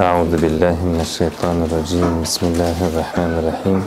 أعوذ بالله من الشيطان الرجيم. بسم الله الرحمن الرحيم.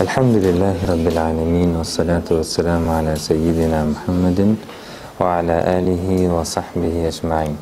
الحمد لله رب العالمين والصلاة والسلام على سيدنا محمد وعلى آله وصحبه أجمعين.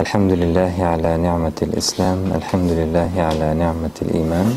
الحمد لله على نعمة الإسلام الحمد لله على نعمة الإيمان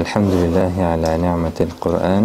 الحمد لله على نعمة القرآن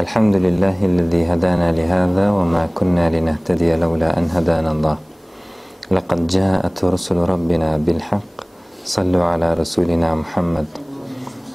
الحمد لله الذي هدانا لهذا وما كنا لنهتدي لولا أن هدانا الله. لقد جاءت رسل ربنا بالحق صلوا على رسولنا محمد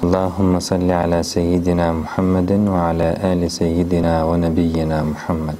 اللهم صل على سيدنا محمد وعلى آل سيدنا ونبينا محمد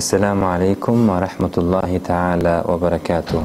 السلام عليكم ورحمة الله تعالى وبركاته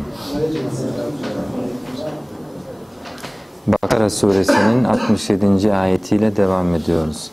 Bakara suresinin 67. ayetiyle devam ediyoruz.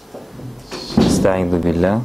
Estaizu billah.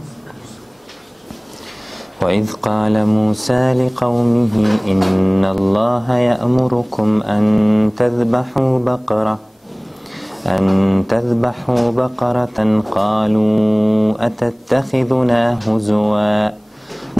وإذ قال موسى لقومه إن الله يأمركم أن تذبحوا بقرة أن تذبحوا بقرة. قالوا أتتخذنا هزوا؟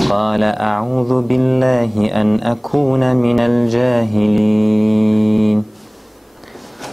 قال أعوذ بالله أن أكون من الجاهلين.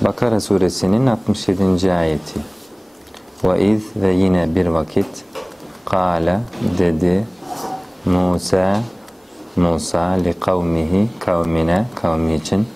Bakara suresinin 67. ayeti Ve iz ve Kale dedi Musa Musa li kavmihi kavmine kavmi için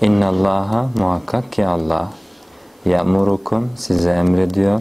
İnnallaha muhakkak ki Allah ya'murukum size emrediyor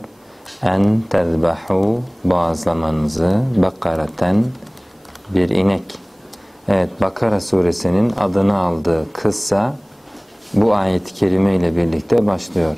en tezbahu boğazlamanızı bakareten bir inek. Evet Bakara suresinin adını aldığı kıssa bu ayet-i kerime ile birlikte başlıyor.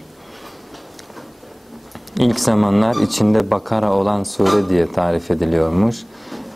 İlk zamanlar içinde Bakara olan sure diye tarif ediliyormuş.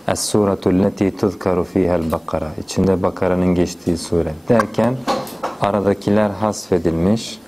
Es-suratul leti tuzkaru fiha'l Bakara. İçinde Bakara'nın geçtiği sure derken aradakiler hasfedilmiş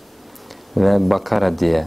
ve Bakara diye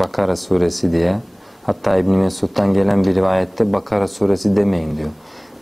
Bakara suresi diye hatta İbn Mesud'dan gelen bir rivayette Bakara suresi demeyin diyor.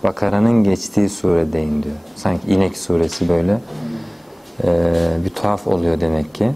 Bakara'nın geçtiği sure deyin diyor. Sanki inek suresi böyle ee, bir tuhaf oluyor demek ki.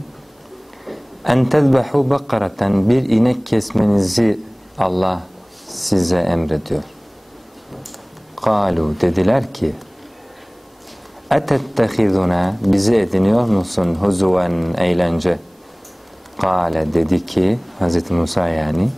En tezbehu bakareten bir inek kesmenizi Allah size emrediyor. Kalu dediler ki Etettehizuna bizi ediniyor musun huzuven eğlence? Kale dedi ki Hz. Musa yani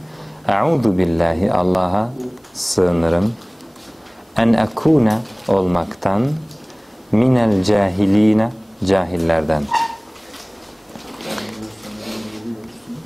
Eûzu billahi Allah'a sığınırım en ekune olmaktan minel cahiline cahillerden.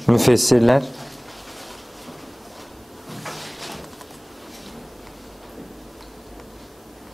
Müfessirler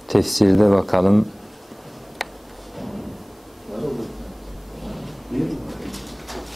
tefsirde bakalım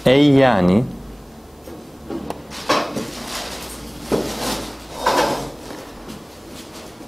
Ey yani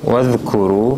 وَذْكُرُوا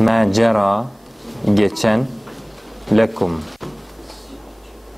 مَا جَرَى geçen lekum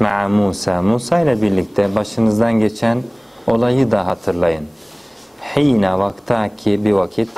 ma'a Musa Musa ile birlikte başınızdan geçen olayı da hatırlayın. Hine vaktaki bir vakit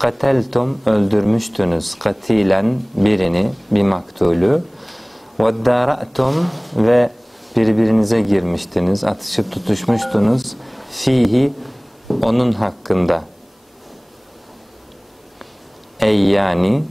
kateltum öldürmüştünüz katilen birini bir maktulü. ve dara'tum ve birbirinize girmiştiniz atışıp tutuşmuştunuz. Fihi onun hakkında. Ey yani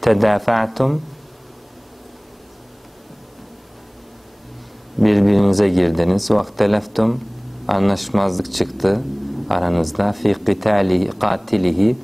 tedafa'tum birbirinize girdiniz. vakteleftum anlaşmazlık çıktı aranızda. Fi qitali katilihi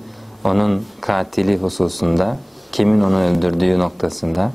onun katili hususunda kimin onu öldürdüğü noktasında.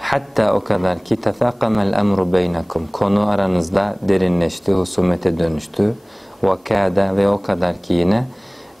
Hatta o kadar ki tefaqamel emru beynakum konu aranızda derinleşti husumete dönüştü. Ve kâde ve o kadar ki yine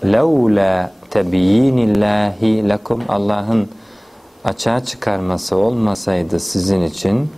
levla tebyinillahi lekum. Allah'ın açığa çıkarması olmasaydı sizin için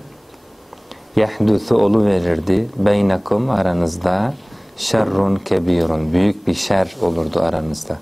yahdusu olu verirdi beynakum aranızda şerrun kebirun büyük bir şer olurdu aranızda.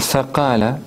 Fekala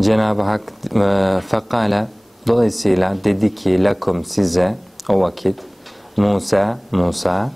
Cenab-ı Hak e, fekala dolayısıyla dedi ki lekum size o vakit Musa Musa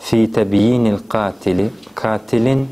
fi tebyinil katili katilin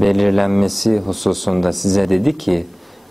belirlenmesi hususunda size dedi ki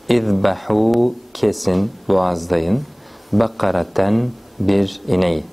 izbahu kesin boğazlayın bakaraten bir ineği.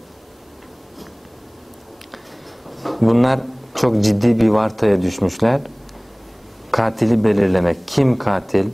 Bunlar çok ciddi bir vartaya düşmüşler. Katili belirlemek. Kim katil?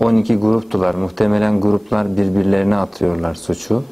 12 gruptular. Muhtemelen gruplar birbirlerine atıyorlar suçu.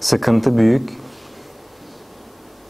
Sıkıntı büyük.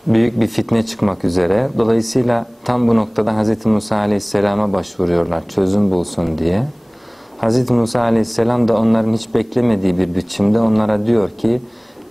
Büyük bir fitne çıkmak üzere. Dolayısıyla tam bu noktada Hz. Musa Aleyhisselam'a başvuruyorlar çözüm bulsun diye. Hz. Musa Aleyhisselam da onların hiç beklemediği bir biçimde onlara diyor ki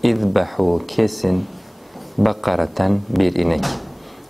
İzbehu kesin bakareten bir inek.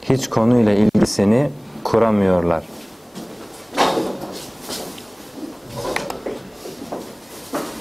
Hiç konuyla ilgisini kuramıyorlar.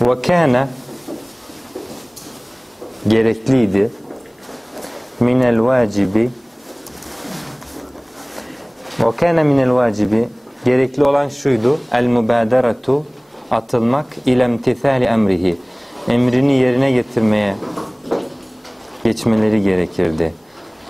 Ve kâne gerekliydi minel vacibi ve kâne minel vacibi gerekli olan şuydu el mübaderetu atılmak ilemtithali emrihi emrini yerine getirmeye geçmeleri gerekirdi.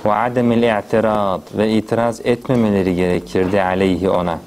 Ve ademil i'tirad ve itiraz etmemeleri gerekirdi aleyhi ona.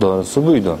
Doğrusu buydu.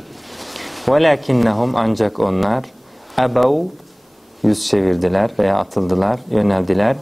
Velakinnehum ancak onlar ebav yüz çevirdiler veya atıldılar, yöneldiler.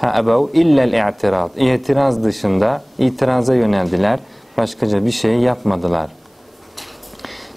Ha ebav illel i'tirad. İtiraz dışında itiraza yöneldiler. Başkaca bir şey yapmadılar.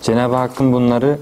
Cenab-ı Hakk'ın bunları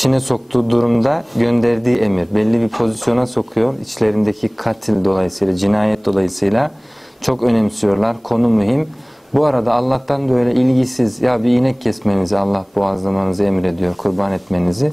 içine soktuğu durumda gönderdiği emir belli bir pozisyona sokuyor. İçlerindeki katil dolayısıyla, cinayet dolayısıyla çok önemsiyorlar. Konu mühim. Bu arada Allah'tan da öyle ilgisiz ya bir inek kesmenizi Allah boğazlamanızı emrediyor, kurban etmenizi.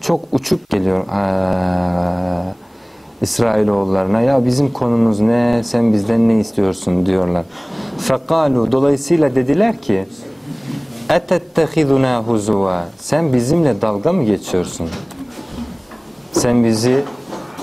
Çok uçuk geliyor ee, İsrailoğullarına. Ya bizim konumuz ne, sen bizden ne istiyorsun diyorlar. Fekalu dolayısıyla dediler ki etettehiduna huzuva sen bizimle dalga mı geçiyorsun? Sen bizi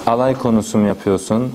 alay konusu mu yapıyorsun?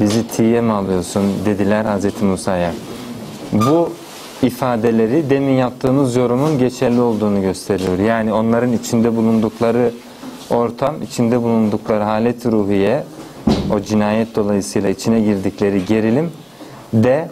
Bizi tiye mi alıyorsun? dediler Hz. Musa'ya. Bu ifadeleri demin yaptığımız yorumun geçerli olduğunu gösteriyor. Yani onların içinde bulundukları ortam, içinde bulundukları halet ruhiye, o cinayet dolayısıyla içine girdikleri gerilim de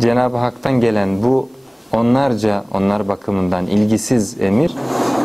Cenab-ı Hak'tan gelen bu onlarca onlar bakımından ilgisiz emir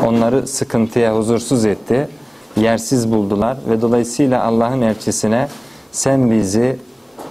onları sıkıntıya huzursuz etti. Yersiz buldular ve dolayısıyla Allah'ın elçisine sen bizi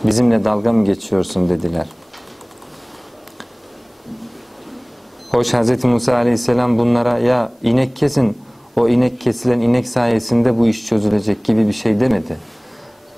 bizimle dalga mı geçiyorsun dediler. Hoş Hz. Musa aleyhisselam bunlara ya inek kesin o inek kesilen inek sayesinde bu iş çözülecek gibi bir şey demedi.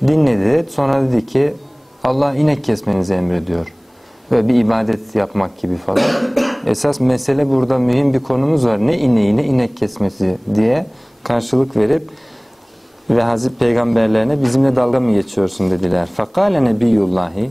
Dinledi sonra dedi ki Allah inek kesmenizi emrediyor ve bir ibadet yapmak gibi falan. Esas mesele burada mühim bir konumuz var. Ne ineği ne inek kesmesi diye karşılık verip ve Hazreti peygamberlerine bizimle dalga mı geçiyorsun dediler. Fakale nebiyullahi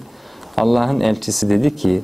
Allah'ın elçisi dedi ki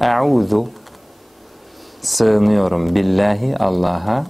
Eûzu sığınıyorum billahi Allah'a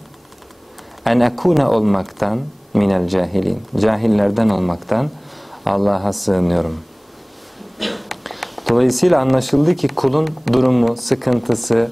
en ekune olmaktan minel cahilin cahillerden olmaktan Allah'a sığınıyorum. Dolayısıyla anlaşıldı ki kulun durumu, sıkıntısı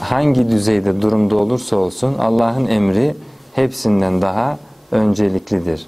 hangi düzeyde durumda olursa olsun Allah'ın emri hepsinden daha önceliklidir.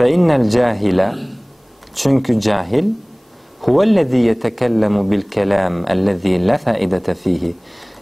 İnnel cahile çünkü cahil huvellezî yetekellemu bil kelam ellezî la faidete fihi.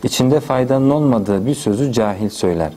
İçinde faydanın olmadığı bir sözü cahil söyler.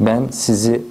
Ben sizi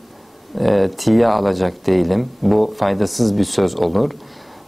e, tiye alacak değilim. Bu faydasız bir söz olur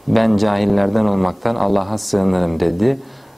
ben cahillerden olmaktan Allah'a sığınırım dedi.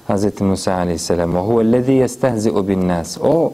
Hz. Musa aleyhisselam ve huvellezî yestehzi'u bin nas. O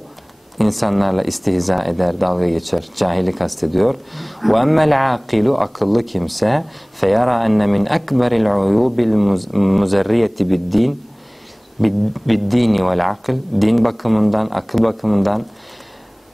insanlarla istihza eder, dalga geçer. Cahili kastediyor. Ve emmel aqilu akıllı kimse feyara enne min ekberil uyubil muzerriyeti bid din bid dini vel akıl din bakımından, akıl bakımından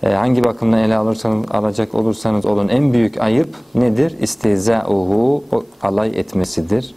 e, hangi bakımdan ele alırsanız, alacak olursanız olun en büyük ayıp nedir? İstihza'uhu alay etmesidir.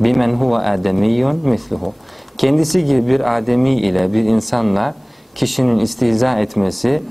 Bimen huve ademiyyun misluhu. Kendisi gibi bir ademi ile bir insanla kişinin istihza etmesi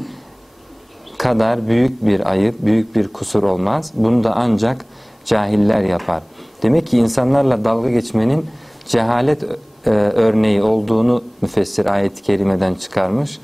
kadar büyük bir ayıp, büyük bir kusur olmaz. Bunu da ancak cahiller yapar. Demek ki insanlarla dalga geçmenin cehalet e, örneği olduğunu müfessir ayet-i kerimeden çıkarmış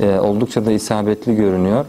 e, oldukça da isabetli görünüyor.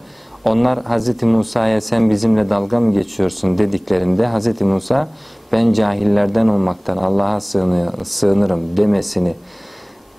Onlar Hz. Musa'ya sen bizimle dalga mı geçiyorsun dediklerinde Hz. Musa ben cahillerden olmaktan Allah'a sığınırım demesini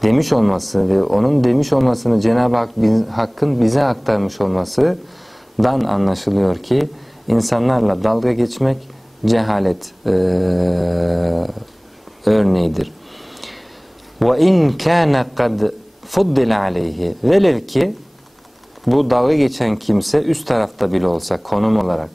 demiş olması ve onun demiş olmasını Cenab-ı Hak, Hakk'ın bize aktarmış olmasından anlaşılıyor ki insanlarla dalga geçmek cehalet e, örneğidir. Ve in kana kad fuddila aleyhi. Velev ki bu dalga geçen kimse üst tarafta bile olsa konum olarak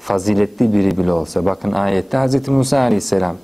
faziletli biri bile olsa bakın ayette Hz. Musa aleyhisselam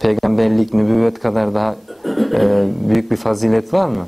peygamberlik, nübüvvet kadar daha e, büyük bir fazilet var mı?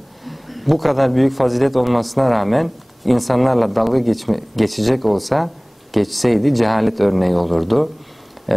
Bu kadar büyük fazilet olmasına rağmen insanlarla dalga geçme, geçecek olsa geçseydi cehalet örneği olurdu. E,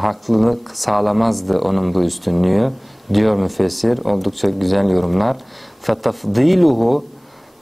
haklılık sağlamazdı onun bu üstünlüğü diyor müfessir. Oldukça güzel yorumlar. فَتَفْضِيلُهُ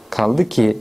Kaldı ki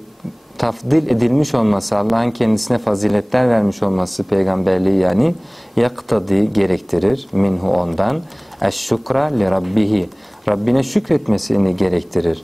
tafdil edilmiş olması, Allah'ın kendisine faziletler vermiş olması peygamberliği yani yaktadi gerektirir minhu ondan eşşukra li rabbihi Rabbine şükretmesini gerektirir.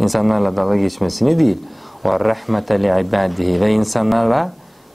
İnsanlarla dalga geçmesini değil. Ve rahmete li ibadihi ve insanlarla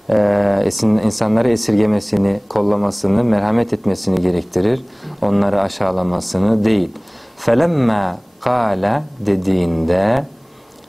e, insanları esirgemesini, kollamasını, merhamet etmesini gerektirir. Onları aşağılamasını değil. Felemma kâle dediğinde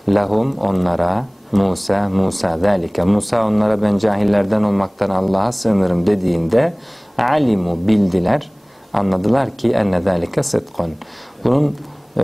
lahum onlara Musa, Musa zalike. Musa onlara ben cahillerden olmaktan Allah'a sığınırım dediğinde alimu bildiler, anladılar ki enne zalike sıdkun. Bunun e,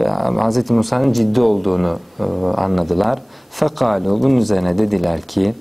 Hz. Musa'nın ciddi olduğunu e, anladılar. Fekalu bunun üzerine dediler ki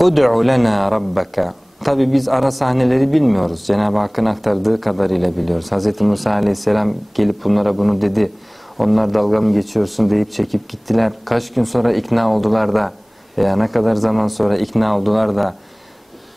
Ud'u lena rabbaka Tabi biz ara sahneleri bilmiyoruz. Cenab-ı Hakk'ın aktardığı kadarıyla biliyoruz. Hz. Musa aleyhisselam gelip bunlara bunu dedi. Onlar dalga mı geçiyorsun deyip çekip gittiler. Kaç gün sonra ikna oldular da veya ne kadar zaman sonra ikna oldular da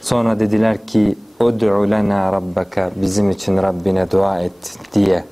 sonra dediler ki Ud'u lena rabbaka bizim için Rabbine dua et diye.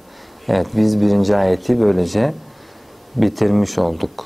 Evet biz birinci ayeti böylece bitirmiş olduk.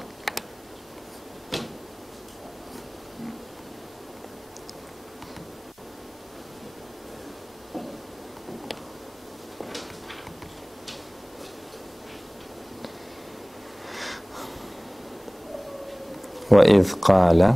Kâle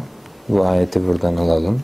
bu ayeti buradan alalım.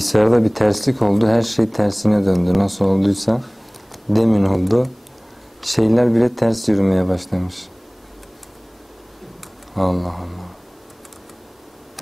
Bilgisayarda bir terslik oldu. Her şey tersine döndü. Nasıl olduysa demin oldu. Şeyler bile ters yürümeye başlamış. Allah Allah.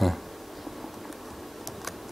Heh.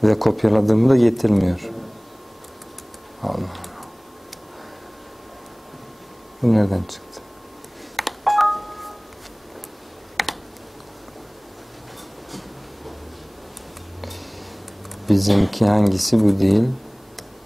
Ve kopyaladığımı da getirmiyor. Allah Allah. Bu nereden çıktı? Bizimki hangisi bu değil.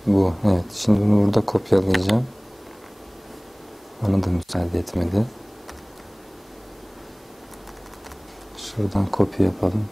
Bu. Evet. Şimdi bunu burada kopyalayacağım. Ona da müsaade etmedi. Şuradan kopya yapalım.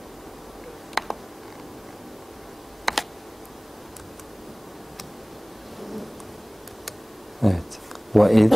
Evet. Ve iz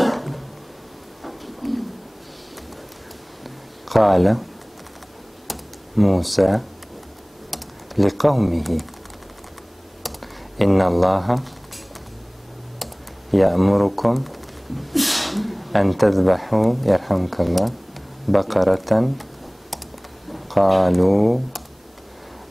kâle Musa liqavmihi İnna Allaha ya'murukum en tezbahu yerhamkallah. Bakareten qalu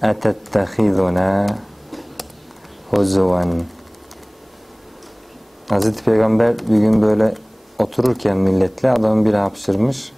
etettehiduna huzuven Hazreti Peygamber bir gün böyle otururken milletle adamın biri hapşırmış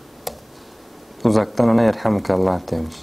uzaktan ona yerhamkallah demiş.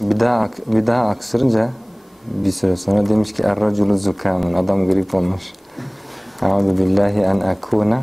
Bir daha bir daha aksırınca bir süre sonra demiş ki er-raculu zukamun adam grip olmuş. Euzu billahi en akuna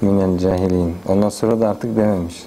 minel cahilin. Ondan sonra da artık dememiş.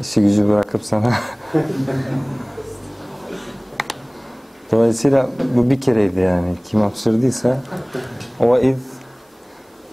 İşi gücü bırakıp sana Dolayısıyla bu bir kereydi yani. Kim hapşırdıysa o iz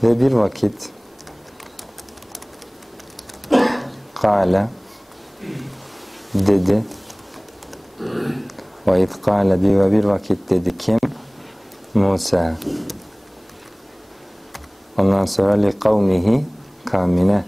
ve bir vakit kâle dedi ve itkâle bir ve bir vakit dedi kim? Musa. Ondan sonra li kavmihi kavmine.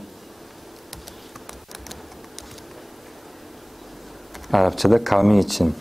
Arapçada kavmi için.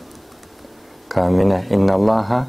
Kavmine. İnnallaha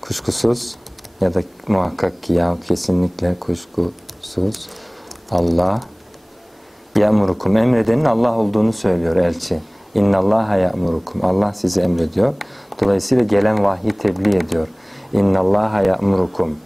kuşkusuz ya da muhakkak ki ya kesinlikle kuşkusuz Allah ya'murukum emredenin Allah olduğunu söylüyor elçi. İnnallaha ya'murukum. Allah sizi emrediyor. Dolayısıyla gelen vahyi tebliğ ediyor. İnnallaha ya'murukum.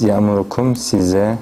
Ya'murukum size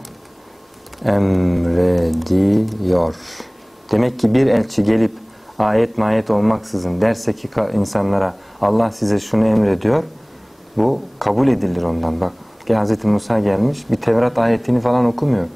emrediyor. Demek ki bir elçi gelip ayet mayet olmaksızın derse ki insanlara Allah size şunu emrediyor. Bu kabul edilir ondan. Bak Hz. Musa gelmiş bir Tevrat ayetini falan okumuyor.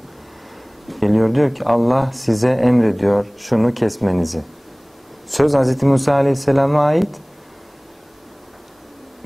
Geliyor diyor ki Allah size emrediyor şunu kesmenizi. Söz Hz. Musa Aleyhisselam'a ait.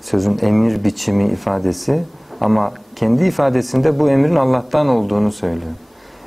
Sözün emir biçimi ifadesi ama kendi ifadesinde bu emrin Allah'tan olduğunu söylüyor.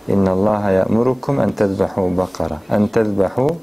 İnna Allah ya'murukum en tezbahu bakara. En tezbahu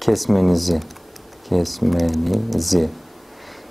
kesmenizi. Kesmenizi.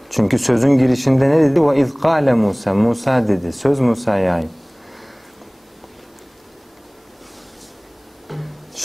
Çünkü sözün girişinde ne dedi? Ve iz Musa. Musa dedi. Söz Musa'ya ait.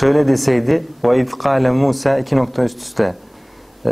Şöyle deseydi ve iz kâle Musa iki nokta üst üste. Ee,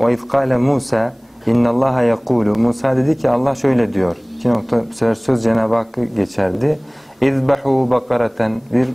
ve iz kâle Musa innallaha yekulu. Musa dedi ki Allah şöyle diyor. İki nokta bu sefer söz Cenab-ı Hakk'ı geçerdi. İzbahu bakaraten bir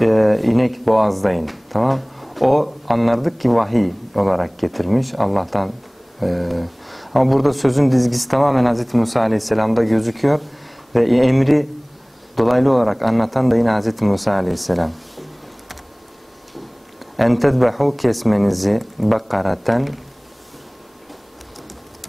e, inek boğazlayın. Tamam. O anlardık ki vahiy olarak getirmiş Allah'tan. E, ama burada sözün dizgisi tamamen Hz. Musa Aleyhisselam'da gözüküyor ve emri dolaylı olarak anlatan da yine Hz. Musa Aleyhisselam. En tedbehu kesmenizi bakaraten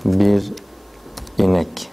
bir inek.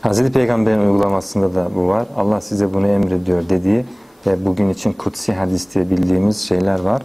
Hazreti Peygamber'in uygulamasında da bu var. Allah size bunu emrediyor dediği ve bugün için kutsi hadis diye bildiğimiz şeyler var.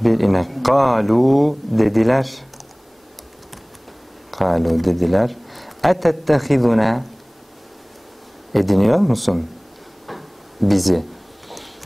Bir inek. Kalu dediler. Kalu dediler. Etettehiduna ediniyor musun? Bizi.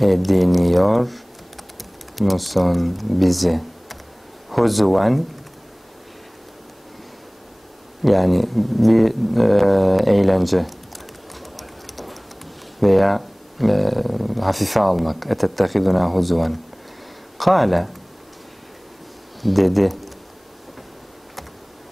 Ediniyor musun bizi? Huzuven yani bir e, eğlence veya e, hafife almak. Etettehiduna huzuven. Kale dedi.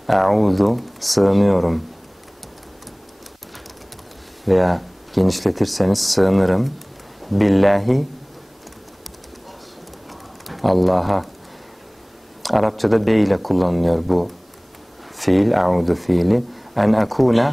Eûzu sığınıyorum. Veya genişletirseniz sığınırım. Billahi Allah'a. Arapçada be ile kullanılıyor bu fiil, eûzu fiili. En ekûne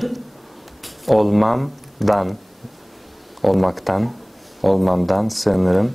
olmamdan, olmaktan, olmamdan sığınırım.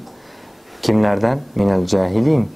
Kimlerden? Minel cahilin.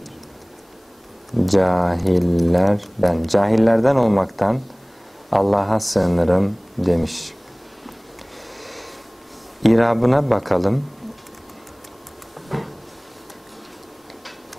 Cahillerden. Cahillerden olmaktan Allah'a sığınırım demiş. İrabına bakalım.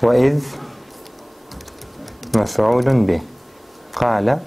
Ve iz mef'ulun bih. Kale.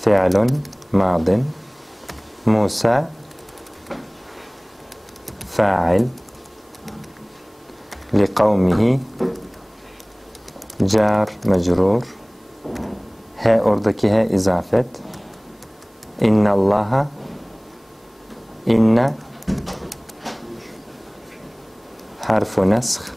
Fi'lun madin. Musa. Fa'il. Liqavmihi. Car mecrur. He oradaki he izafet. İnnallaha إن حرف نسخ.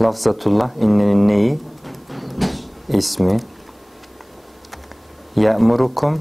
لفظة الله إن الني اسمي. يأمركم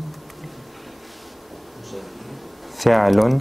فعل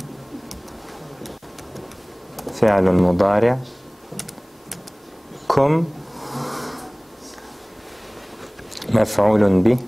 فعل مضارع. كم مفعول به.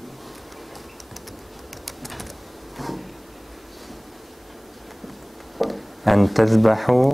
أن تذبحوا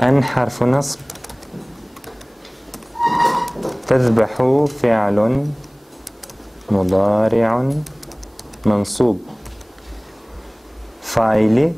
أن حرف نصب. تذبحوا فعل مضارع منصوب. فاعل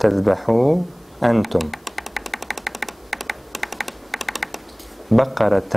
تذبحوا أنتم. بقرة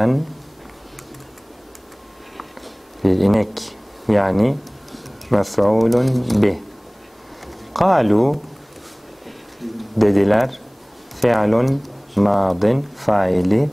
bir inek yani mef'ulun bih. Kalu dediler fi'lun madin faili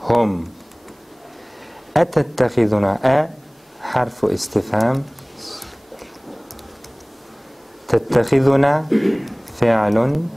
hum. Etettehiduna e harfu istifham Tettehizuna fi'lun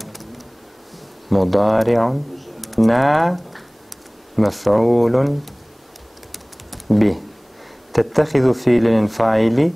mudari'un na mef'ulun bih. Tettehizu fiilinin faili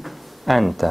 ente.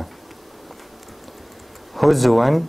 Huzven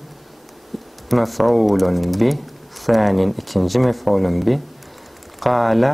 mef'ulun bih. Thanin ikinci mef'ulun bih. Kale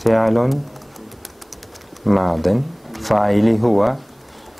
fi'lun madin. Faili huve.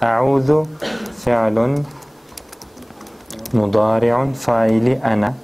A'udhu fi'lun mudari'un faili ana.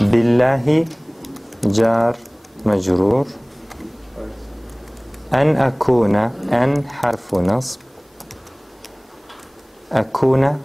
Billahi jar mecrur. En akuna en harfu nasb. Akuna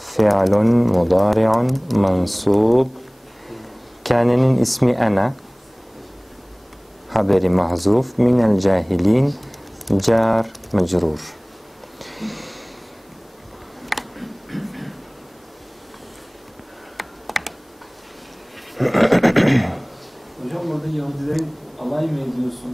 fi'lun mudari'un mansub. Kanenin ismi ana. Haberi mahzuf. Minel cahilin jar mecrur. Hocam orada Yahudilerin alay mı ediyorsun?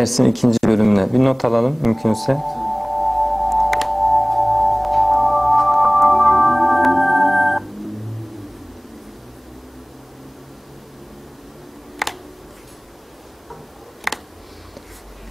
Dersin ikinci bölümüne bir not alalım mümkünse.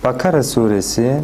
Bakara suresi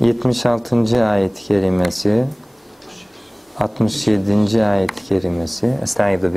76. ayet-i kerimesi 67. ayet-i kerimesi Estaizu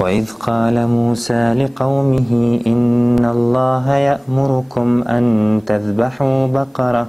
وإذ قال موسى لقومه إن الله يأمركم أن تذبحوا بقرة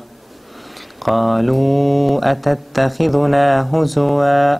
قالوا أتتخذنا هزوا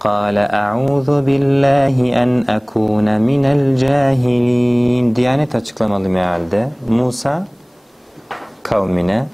قال أعوذ بالله أن أكون من الجاهلين Diyanet açıklamalı mealde Musa kavmine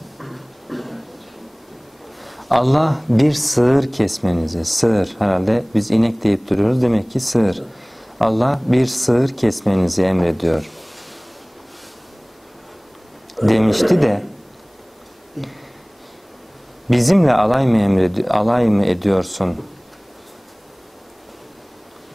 Allah bir sığır kesmenizi, sığır herhalde biz inek deyip duruyoruz demek ki sığır. Allah bir sığır kesmenizi emrediyor. Demişti de bizimle alay mı emredi alay mı ediyorsun?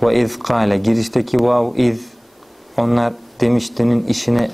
Ve iz kale girişteki vav iz onlar demiştinin işine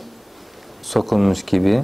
sokulmuş gibi.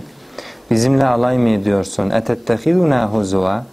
Bizimle alay mı ediyorsun? Etettehiduna huzua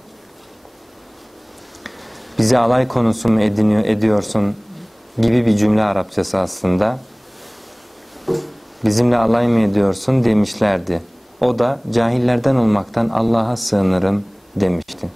Bizi alay konusu mu ediniyor, ediyorsun gibi bir cümle Arapçası aslında. Bizimle alay mı ediyorsun demişlerdi. O da cahillerden olmaktan Allah'a sığınırım demişti.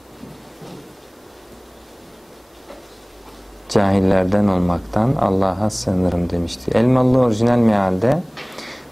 Cahillerden olmaktan Allah'a sığınırım demişti. Elmalı orijinal mealde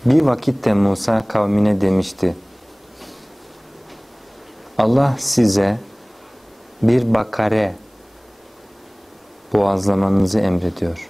bir vakitte Musa kavmine demişti. Allah size bir bakare boğazlamanızı emrediyor.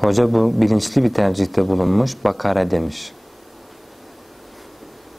Hoca bu bilinçli bir tercihte bulunmuş, bakare demiş.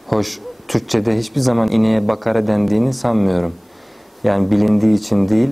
Hoş, Türkçe'de hiçbir zaman ineğe bakare dendiğini sanmıyorum. Yani bilindiği için değil,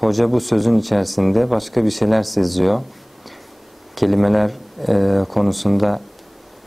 hoca bu sözün içerisinde başka bir şeyler seziyor. Kelimeler e, konusunda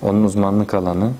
onun uzmanlık alanı.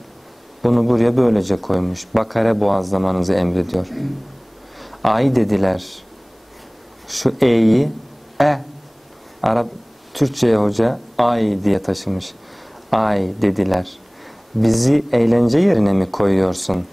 Bunu buraya böylece koymuş. Bakare boğazlamanızı emrediyor. Ay dediler şu e'yi e Arap Türkçe'ye hoca ay diye taşımış. Ay dediler. Bizi eğlence yerine mi koyuyorsun?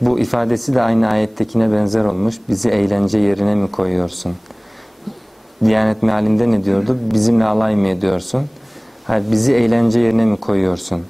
Bu ifadesi de aynı ayettekine benzer olmuş. Bizi eğlence yerine mi koyuyorsun? Diyanet mealinde ne diyordu? Bizimle alay mı ediyorsun? Hayır, bizi eğlence yerine mi koyuyorsun?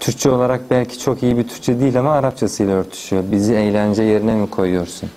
Türkçe olarak belki çok iyi bir Türkçe değil ama Arapçasıyla örtüşüyor. Bizi eğlence yerine mi koyuyorsun?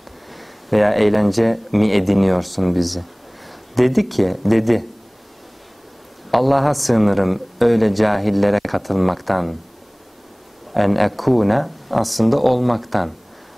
Veya eğlence mi ediniyorsun bizi? Dedi ki, dedi Allah'a sığınırım öyle cahillere katılmaktan en ekune aslında olmaktan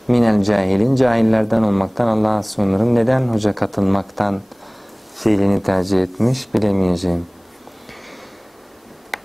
minel cahilin cahillerden olmaktan Allah'a sığınırım. Neden hoca katılmaktan fiilini tercih etmiş bilemeyeceğim.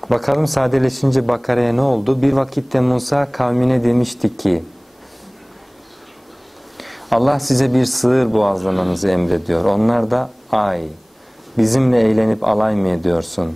Bakalım sadeleşince Bakara'ya ne oldu? Bir vakitte Musa kavmine demişti ki Allah size bir sığır boğazlamanızı emrediyor. Onlar da ay. Bizimle eğlenip alay mı ediyorsun?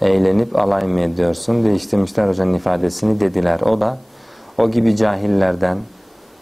Eğlenip alay mı ediyorsun? Değiştirmişler hocanın ifadesini dediler. O da o gibi cahillerden,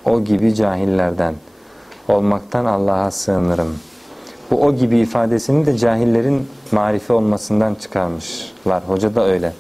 o gibi cahillerden olmaktan Allah'a sığınırım. Bu o gibi ifadesini de cahillerin marifi olmasından çıkarmışlar. Hoca da öyle.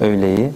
Öyleyi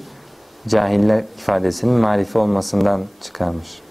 cahiller ifadesinin marifi olmasından çıkarmış.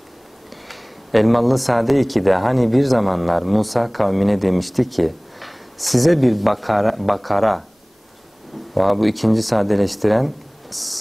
Elmalı Sade 2'de hani bir zamanlar Musa kavmine demişti ki size bir bakara, bakara bu ikinci sadeleştiren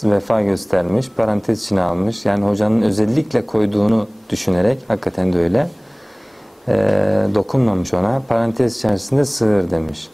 vefa göstermiş, parantez içine almış. Yani hocanın özellikle koyduğunu düşünerek, hakikaten de öyle, e, dokunmamış ona. Parantez içerisinde sığır demiş.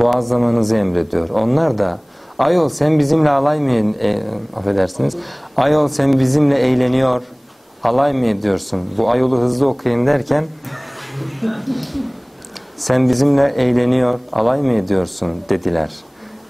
Boğazlamanızı emrediyor. Onlar da ayol sen bizimle alay mı, e, affedersiniz, ayol sen bizimle eğleniyor, alay mı ediyorsun? Bu ayolu hızlı okuyayım derken sen bizimle eğleniyor, alay mı ediyorsun dediler.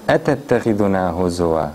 اَتَتَّخِذُنَا هُزُوَا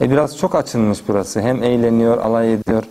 E biraz çok açılmış burası. Hem eğleniyor, alay ediyor.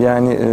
Yani e,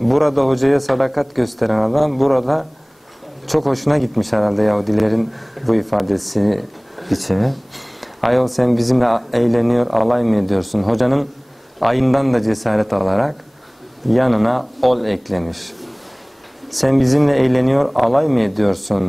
burada hocaya sadakat gösteren adam burada çok hoşuna gitmiş herhalde Yahudilerin bu ifadesi biçimi. Ayol sen bizimle eğleniyor, alay mı ediyorsun? Hocanın ayından da cesaret alarak yanına ol eklemiş. Sen bizimle eğleniyor, alay mı ediyorsun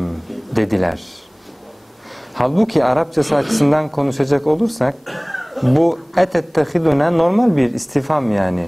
dediler. Halbuki Arapçası açısından konuşacak olursak bu etettehidune normal bir istifam yani.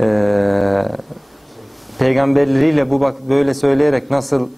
Ee, peygamberleriyle bu bak böyle söyleyerek nasıl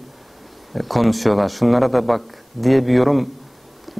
konuşuyorlar şunlara da bak diye bir yorum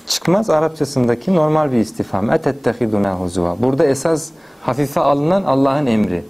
çıkmaz Arapçasındaki normal bir istifam. Etettehidune huzuva. Burada esas hafife alınan Allah'ın emri.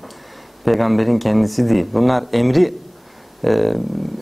Peygamberin kendisi değil. Bunlar emri e,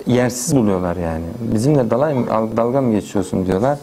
yersiz buluyorlar yani. Bizimle dalay dalga mı geçiyorsun diyorlar.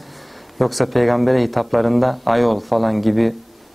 Yoksa peygambere hitaplarında ayol falan gibi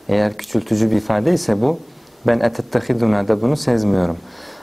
eğer küçültücü bir ifade ise bu ben etettehiduna da bunu sezmiyorum.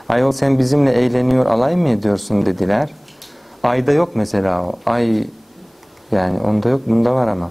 Ayol sen bizimle eğleniyor alay mı ediyorsun dediler. Ayda yok mesela o. Ay yani onda yok bunda var ama.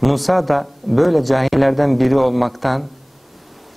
Musa da böyle cahillerden biri olmaktan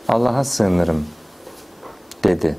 Allah'a sığınırım dedi.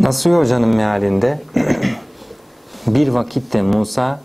Nasuhi Hoca'nın mealinde bir vakitte Musa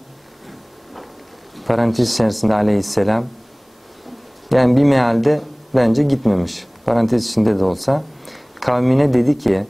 parantez içerisinde aleyhisselam yani bir mealde bence gitmemiş. Parantez içinde de olsa kavmine dedi ki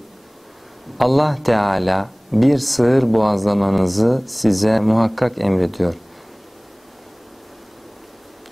Allah Teala bir sığır boğazlamanızı size muhakkak emrediyor.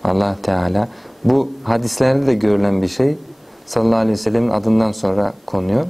Allah Teala bu hadislerde de görülen bir şey sallallahu aleyhi ve sellemin adından sonra konuyor.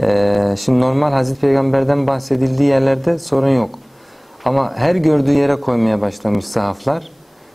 Ee, şimdi normal Hazreti Peygamber'den bahsedildiği yerlerde sorun yok. Ama her gördüğü yere koymaya başlamış sahaflar.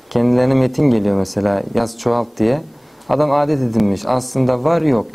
Kendilerine metin geliyor mesela yaz çoğalt diye. Adam adet edinmiş. Aslında var yok.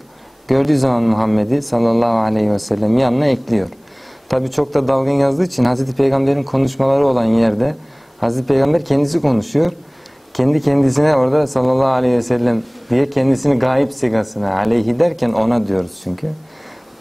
Gördüğü zaman Muhammed'i sallallahu aleyhi ve sellem yanına ekliyor. Tabi çok da dalgın yazdığı için Hazreti Peygamber'in konuşmaları olan yerde Hazreti Peygamber kendisi konuşuyor. Kendi kendisine orada sallallahu aleyhi ve sellem diye kendisini gayip sigasına aleyhi derken ona diyoruz çünkü.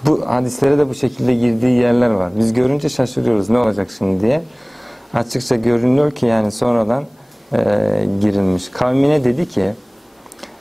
Bu hadislere de bu şekilde girdiği yerler var. Biz görünce şaşırıyoruz ne olacak şimdi diye. Açıkça görünüyor ki yani sonradan e, girilmiş. Kavmine dedi ki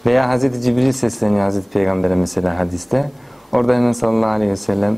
veya Hazreti Cibril sesleniyor Hazreti Peygamber'e mesela hadiste. Orada hemen sallallahu aleyhi ve sellem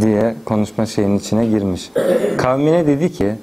diye konuşma şeyin içine girmiş. Kavmine dedi ki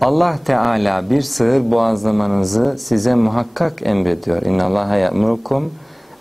Allah Teala bir sığır boğazlamanızı size muhakkak emrediyor. İnna Allaha ya'murukum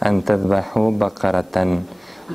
en tezbahu bakaratan.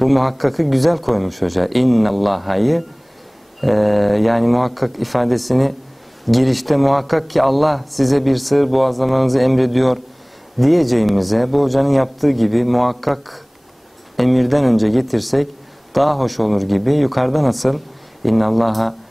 Bu muhakkakı güzel koymuş hoca. İnna Allah'a'yı e, yani muhakkak ifadesini girişte muhakkak ki Allah size bir sığır boğazlamanızı emrediyor diyeceğimize bu hocanın yaptığı gibi muhakkak emirden önce getirsek daha hoş olur gibi. Yukarıda nasıl? İnna Allah'a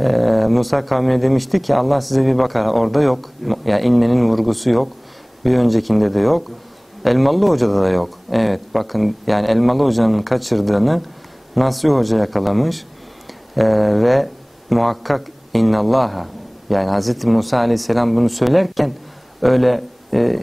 e, Musa kavmine demişti ki Allah size bir bakar. Orada yok. Yani innenin vurgusu yok. Bir öncekinde de yok. Elmalı Hoca'da da yok. Evet bakın yani Elmalı Hoca'nın kaçırdığını Nasuhi Hoca yakalamış. E, ve muhakkak innallaha yani Hz. Musa Aleyhisselam bunu söylerken öyle e, e,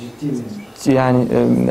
Ciddi mi? yani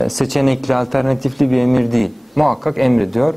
e, seçenekli, alternatifli bir emir değil. Muhakkak emrediyor.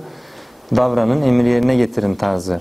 Davranın, emir yerine getirin tarzı.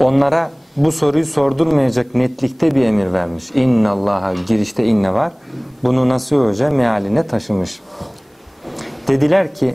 Onlara bu soruyu sordurmayacak netlikte bir emir vermiş. İnna Allah'a girişte inne var. Bunu Nasuhi Hoca mealine taşımış. Dediler ki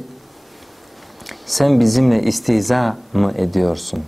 sen bizimle istiza mı ediyorsun?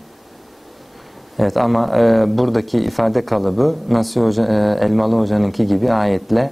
Evet ama e, buradaki ifade kalıbı Nasuhi Hoca, e, Elmalı Hoca'nınki gibi ayetle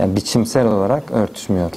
yani biçimsel olarak örtüşmüyor.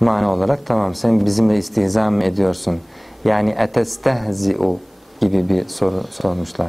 Mana olarak tamam sen bizimle istihza mı ediyorsun? Yani etestehzi'u gibi bir soru sormuşlar.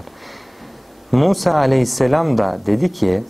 Musa aleyhisselam da dedi ki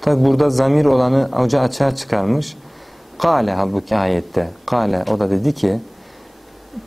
tabi burada zamir olanı hoca açığa çıkarmış. Kale halbuki ayette. Kale o da dedi ki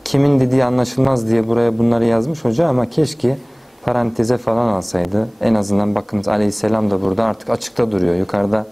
kimin dediği anlaşılmaz diye buraya bunları yazmış hoca ama keşke paranteze falan alsaydı. En azından bakınız aleyhisselam da burada artık açıkta duruyor. Yukarıda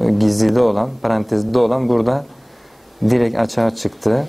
e, gizlide olan, parantezde olan burada direkt açığa çıktı.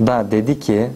Da dedi ki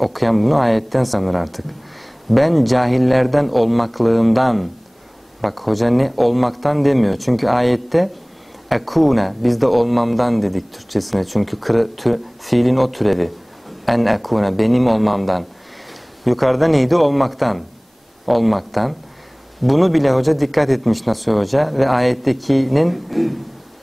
okuyan bunu ayetten sanır artık. Ben cahillerden olmaklığımdan bak hoca ne olmaktan demiyor. Çünkü ayette ekune biz de olmamdan dedik Türkçesine. Çünkü kırı, tü, fiilin o türevi. En ekune benim olmamdan. Yukarıda neydi? Olmaktan. Olmaktan. Bunu bile hoca dikkat etmiş Nasuh Hoca ve ayettekinin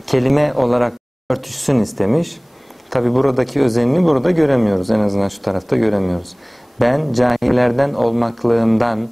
kelime olarak örtüşsün istemiş. Tabi buradaki özelliğini burada göremiyoruz. En azından şu tarafta göremiyoruz. Ben cahillerden olmaklığımdan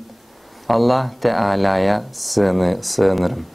Allah Teala'ya sığını, sığınırım.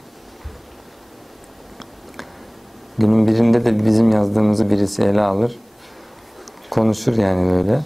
Günün birinde de bizim yazdığımızı birisi ele alır. Konuşur yani böyle.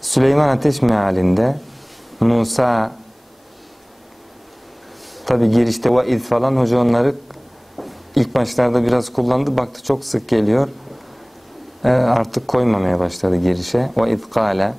Süleyman Ateş mealinde Musa tabi girişte ve iz falan hoca onları ilk başlarda biraz kullandı. Baktı çok sık geliyor. E, artık koymamaya başladı girişe. Ve iz kâle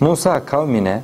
Musa kavmine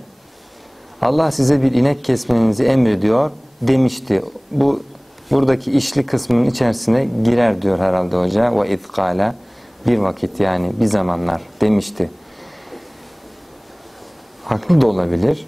Allah size bir inek kesmenizi emrediyor demişti. Bu buradaki işli kısmının içerisine girer diyor herhalde hoca. Ve iz kâle bir vakit yani bir zamanlar demişti. Haklı da olabilir.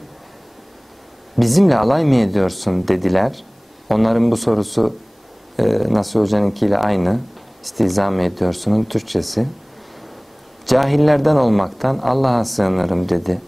Bizimle alay mı ediyorsun dediler. Onların bu sorusu e, Nasır Hoca'nınkiyle aynı. İstiza mı ediyorsunun Türkçesi. Cahillerden olmaktan Allah'a sığınırım dedi.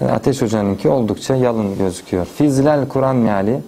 E, Ateş Hoca'nınki oldukça yalın gözüküyor. Fizilal Kur'an meali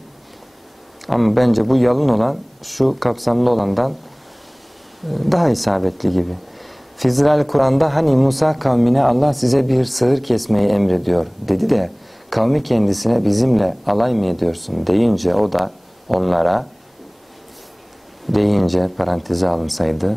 ama bence bu yalın olan şu kapsamlı olandan e, daha isabetli gibi. Fizilal Kur'an'da hani Musa kavmine Allah size bir sığır kesmeyi emrediyor dedi de kavmi kendisine bizimle alay mı ediyorsun deyince o da onlara deyince paranteze alınsaydı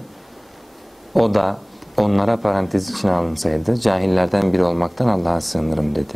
o da onlara parantez içine alınsaydı cahillerden biri olmaktan Allah'a sığınırım dedi.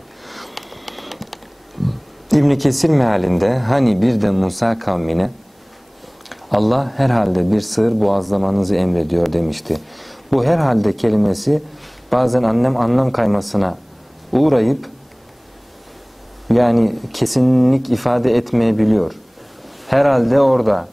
İbn Kesir mealinde hani bir de Musa kavmine Allah herhalde bir sığır boğazlamanızı emrediyor demişti. Bu herhalde kelimesi bazen annem anlam kaymasına uğrayıp yani kesinlik ifade etmeyebiliyor. Herhalde orada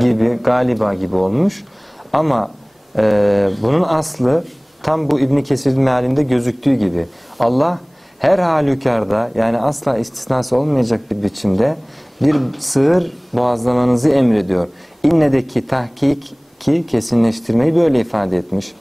gibi galiba gibi olmuş. Ama e, bunun aslı tam bu İbn Kesir'in mealinde gözüktüğü gibi. Allah her halükarda yani asla istisnası olmayacak bir biçimde bir sığır boğazlamanızı emrediyor. İnnedeki tahkik ki kesinleştirmeyi böyle ifade etmiş.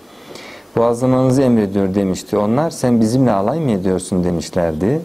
Boğazlamanızı emrediyor demişti. Onlar sen bizimle alay mı ediyorsun demişlerdi.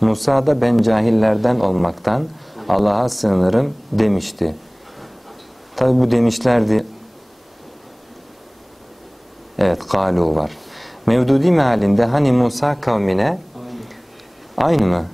Musa da ben cahillerden olmaktan Allah'a sığınırım demişti. Tabi bu demişlerdi. Evet galu var. Mevdudi mealinde hani Musa kavmine aynı mı?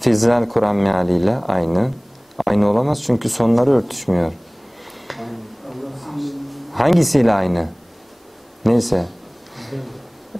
Fizral Kur'an mealiyle aynı. Aynı olamaz çünkü sonları örtüşmüyor. Hangisiyle aynı? Neyse.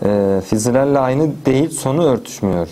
Ee, Fizilerle aynı değil, sonu örtüşmüyor.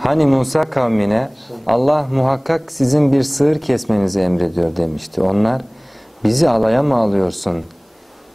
Hani Musa kavmine Allah muhakkak sizin bir sığır kesmenizi emrediyor demişti. Onlar bizi alaya mı alıyorsun?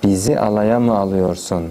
Bizi alaya mı alıyorsun?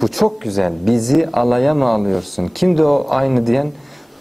Bu çok güzel. Bizi alaya mı alıyorsun? Kimdi o aynı diyen?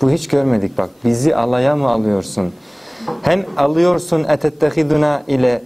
Bu hiç görmedik bak. Bizi alaya mı alıyorsun? Hem alıyorsun etettehiduna ile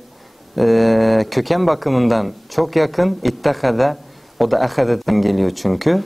e, köken bakımından çok yakın. İttekada o da ehadeden geliyor çünkü.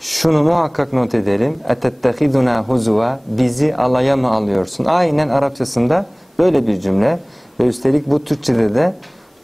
Şunu muhakkak not edelim. Etettehiduna huzuva bizi alaya mı alıyorsun? Aynen Arapçasında böyle bir cümle ve üstelik bu Türkçede de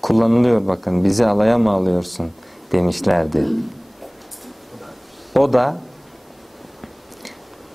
kullanılıyor bakın. Bizi alaya mı alıyorsun demişlerdi. O da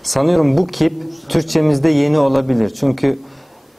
sanıyorum bu kip Türkçemizde yeni olabilir. Çünkü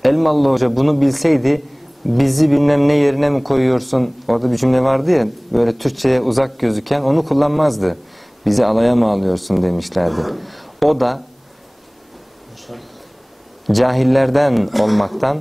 Elmalı Hoca bunu bilseydi bizi bilmem ne yerine mi koyuyorsun orada bir cümle vardı ya böyle Türkçe'ye uzak gözüken onu kullanmazdı. Bizi alaya mı alıyorsun demişlerdi. O da cahillerden olmaktan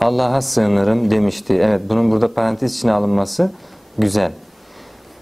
Allah'a sığınırım demişti. Evet bunun burada parantez içine alınması güzel.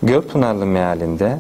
Gökpınarlı mealinde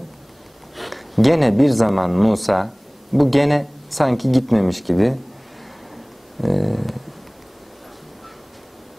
Gene bir zaman Musa, bu gene sanki gitmemiş gibi e,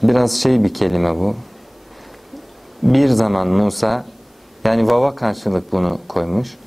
biraz şey bir kelime bu. Bir zaman Musa, yani vava karşılık bunu koymuş.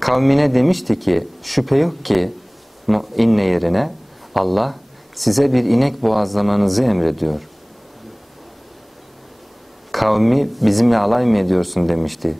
Kavmine demişti ki, şüphe yok ki inne yerine Allah size bir inek boğazlamanızı emrediyor. Kavmi bizimle alay mı ediyorsun demişti.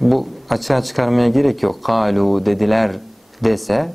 Bu açığa çıkarmaya gerek yok. Kalu dediler dese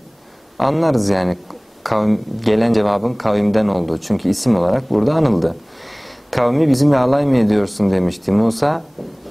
anlarız yani kavim, gelen cevabın kavimden olduğu. Çünkü isim olarak burada anıldı. Kavmi bizimle alay mı ediyorsun demişti. Musa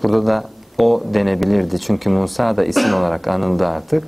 burada da o denebilirdi. Çünkü Musa da isim olarak anıldı artık.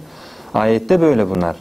Ayette böyle bunlar.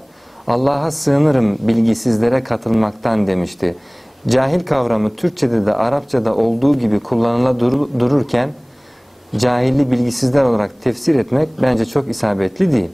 Allah'a sığınırım bilgisizlere katılmaktan demişti. Cahil kavramı Türkçe'de de Arapça'da olduğu gibi kullanıla dururken cahilli bilgisizler olarak tefsir etmek bence çok isabetli değil.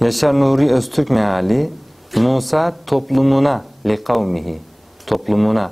Yaşar Nuri Öztürk meali Musa toplumuna li kavmihi toplumuna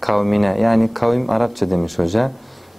kavmine yani kavim Arapça demiş hoca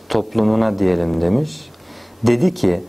toplumuna diyelim demiş. Dedi ki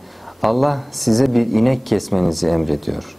Allah size bir inek kesmenizi emrediyor.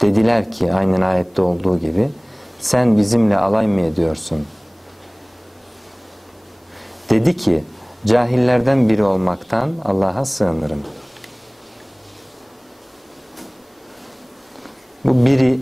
Dediler ki aynen ayette olduğu gibi sen bizimle alay mı ediyorsun? Dedi ki cahillerden biri olmaktan Allah'a sığınırım. Bu biri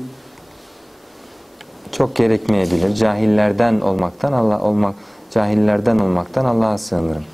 çok gerekmeyebilir. Cahillerden olmaktan Allah olmak cahillerden olmaktan Allah'a sığınırım.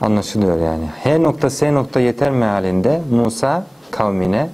Anlaşılıyor yani. H nokta S nokta yeter mealinde Musa kavmine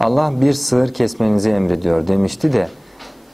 Allah bir sığır kesmenizi emrediyor demişti de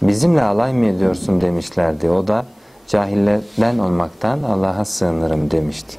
bizimle alay mı ediyorsun demişlerdi. O da cahillerden olmaktan Allah'a sığınırım demişti.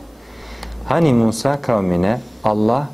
Hani Musa kavmine Allah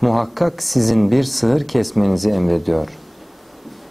muhakkak sizin bir sığır kesmenizi emrediyor.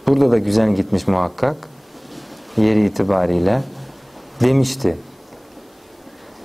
Burada da güzel gitmiş muhakkak yeri itibariyle demişti.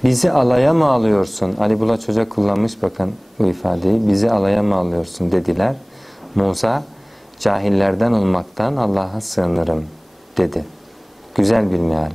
Bizi alaya mı alıyorsun? Ali Bulaç Hoca kullanmış bakın bu ifadeyi. Bizi alaya mı alıyorsun dediler. Musa cahillerden olmaktan Allah'a sığınırım dedi. Güzel bir meal.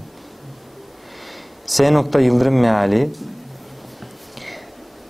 S. nokta Yıldırım meali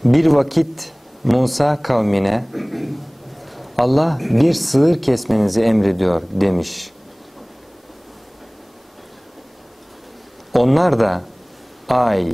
bir vakit Musa kavmine Allah bir sığır kesmenizi emrediyor demiş. Onlar da ay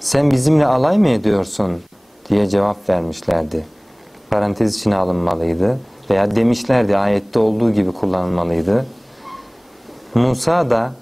sen bizimle alay mı ediyorsun diye cevap vermişlerdi. Parantez içine alınmalıydı veya demişlerdi ayette olduğu gibi kullanılmalıydı. Musa da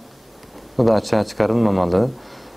bu da açığa çıkarılmamalı.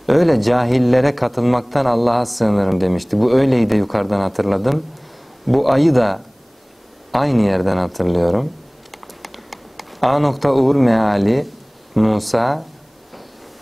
Öyle cahillere katılmaktan Allah'a sığınırım demişti. Bu öyleydi yukarıdan hatırladım. Bu ayı da aynı yerden hatırlıyorum. A. nokta Uğur meali Musa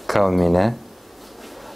kavmine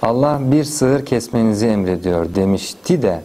Allah bir sığır kesmenizi emrediyor demişti de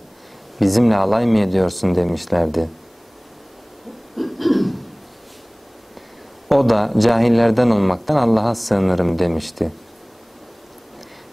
bizimle alay mı ediyorsun demişlerdi. O da cahillerden olmaktan Allah'a sığınırım demişti.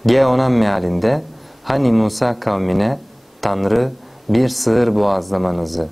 G. Onan mealinde hani Musa kavmine Tanrı bir sığır boğazlamanızı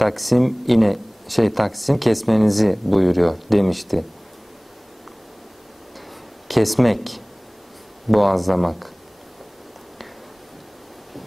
taksim yine şey taksim kesmenizi buyuruyor demişti. Kesmek, boğazlamak.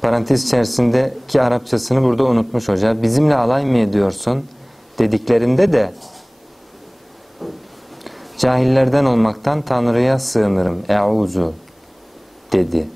Parantez içerisindeki Arapçasını burada unutmuş hoca. Bizimle alay mı ediyorsun dediklerinde de cahillerden olmaktan Tanrı'ya sığınırım. Eûzu dedi.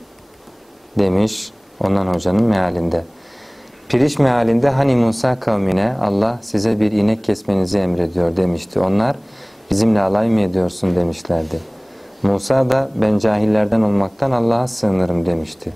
Demiş ondan hocanın mealinde. Piriş mealinde hani Musa kavmine Allah size bir inek kesmenizi emrediyor demişti. Onlar bizimle alay mı ediyorsun demişlerdi. Musa da ben cahillerden olmaktan Allah'a sığınırım demişti.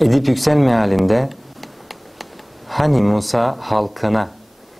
Edip Yüksel mealinde hani Musa halkına,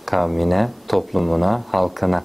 kavmine, toplumuna, halkına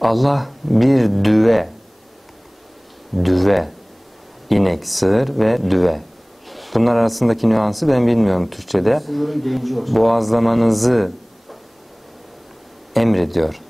Allah bir düve, düve, inek, sığır ve düve. Bunlar arasındaki nüansı ben bilmiyorum Türkçe'de. Boğazlamanızı emrediyor.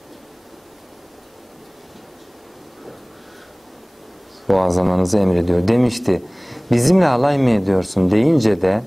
Boğazlamanızı emrediyor demişti. Bizimle alay mı ediyorsun deyince de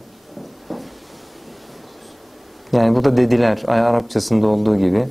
yani bu da dediler Arapçasında olduğu gibi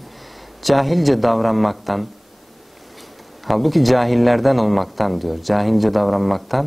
cahilce davranmaktan Halbuki cahillerden olmaktan diyor. Cahilce davranmaktan.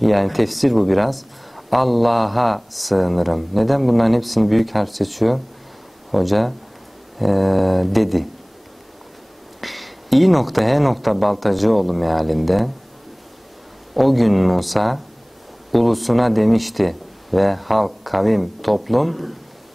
Yani tefsir bu biraz. Allah'a sığınırım. Neden bunların hepsini büyük harf seçiyor? Hoca ee, dedi. İ nokta H nokta Baltacıoğlu mealinde o gün Musa ulusuna demişti ve halk, kavim, toplum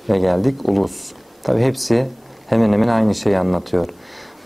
ve geldik ulus. Tabi hepsi hemen hemen aynı şeyi anlatıyor.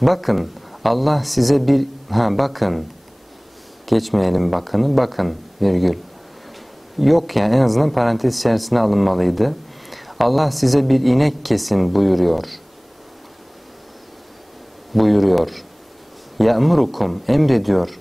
Bakın Allah size bir ha bakın geçmeyelim bakını bakın virgül. Yok yani en azından parantez içerisine alınmalıydı. Allah size bir inek kesin buyuruyor. Buyuruyor. Ya'murukum emrediyor.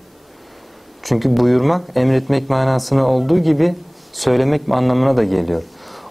Çünkü buyurmak emretmek manasına olduğu gibi söylemek anlamına da geliyor.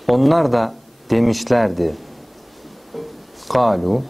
Onlar da demişlerdi. Kalu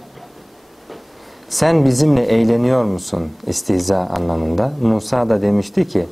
sen bizimle eğleniyor musun? istihza anlamında. Musa da demişti ki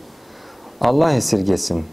Allah esirgesin.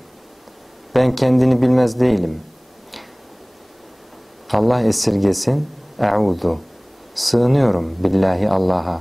Ben kendini bilmez değilim. Allah esirgesin. Eûzu. Sığınıyorum billahi Allah'a.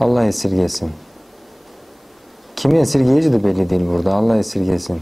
Allah esirgesin. Kimi esirgeyici de belli değil burada. Allah esirgesin.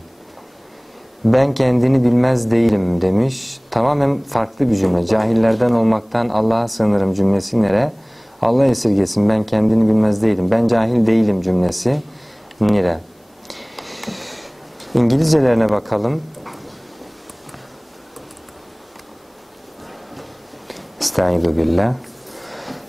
Ben kendini bilmez değilim demiş. Tamamen farklı bir cümle. Cahillerden olmaktan Allah'a sığınırım cümlesi nere? Allah esirgesin. Ben kendini bilmez değilim. Ben cahil değilim cümlesi nere? İngilizcelerine bakalım. Estaizu billah.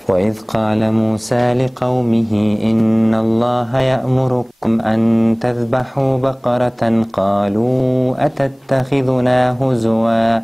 وإذ قال موسى لقومه إن الله يأمركم أن تذبحوا بقرة قالوا أتتخذنا هزوا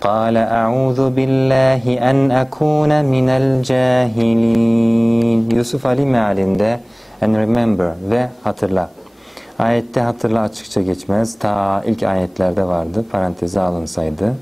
قال أعوذ بالله أن أكون من الجاهلين. يوسف علي ما علمده and remember ve hatırla. Ayette hatırla açıkça geçmez. Ta ilk ayetlerde vardı. Paranteze alınsaydı.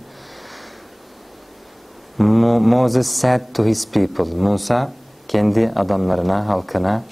Moses said to his people. Musa kendi adamlarına, halkına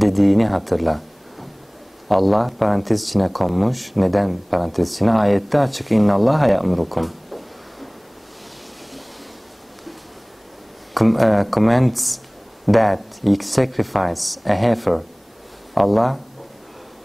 dediğini hatırla. Allah parantez içine konmuş. Neden parantez içine? Ayette açık. İnna Allah ya'murukum. Uh, commands that you sacrifice a heifer. Allah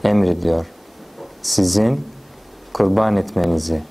emrediyor. Sizin kurban etmenizi.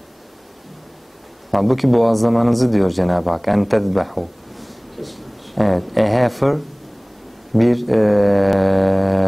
Halbuki boğazlamanızı diyor Cenab-ı Hak. En tezbehu. Evet. A heifer bir ee,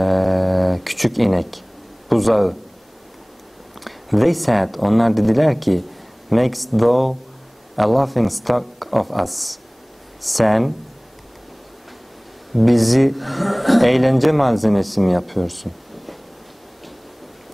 küçük inek. Buzağı. They said, onlar dediler ki makes thou a laughing stock of us. Sen bizi eğlence malzemesi mi yapıyorsun?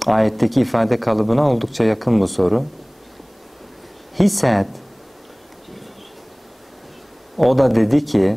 Ayetteki ifade kalıbına oldukça yakın bu soru. He said o da dedi ki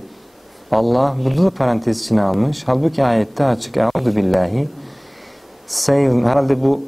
Allah burada da parantez içine almış. Halbuki ayette açık. Euzu billahi. Save, herhalde bu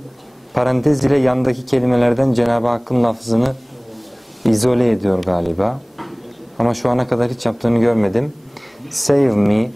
parantez ile yandaki kelimelerden Cenab-ı Hakk'ın lafzını izole ediyor galiba. Ama şu ana kadar hiç yaptığını görmedim. Save me,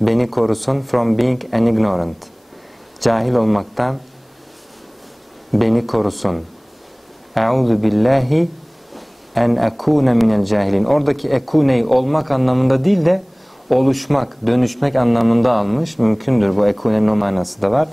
beni korusun from being an ignorant. Cahil olmaktan beni korusun. Euzu billahi en ekune minel cahilin. Oradaki ekuneyi olmak anlamında değil de oluşmak, dönüşmek anlamında almış. Mümkündür bu ekunenin o manası da var.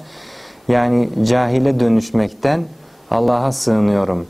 Yani cahile dönüşmekten Allah'a sığınıyorum.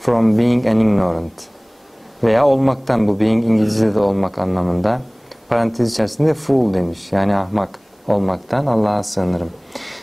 From being an ignorant. Veya olmaktan bu being İngilizce'de de olmak anlamında. Parantez içerisinde fool demiş. Yani ahmak olmaktan Allah'a sığınırım.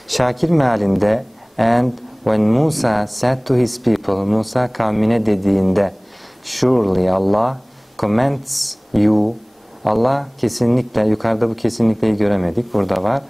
Şakir mealinde and when Musa said to his people Musa kavmine dediğinde surely Allah commands you Allah kesinlikle yukarıda bu kesinlikleyi göremedik. Burada var.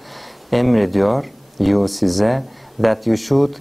Emrediyor you size that you should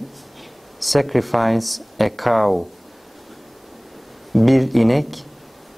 sacrifice a cow bir inek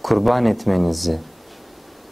kurban etmenizi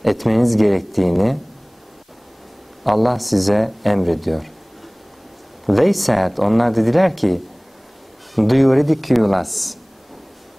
etmeniz gerektiğini Allah size emrediyor. They said, onlar dediler ki Do you ridicule us?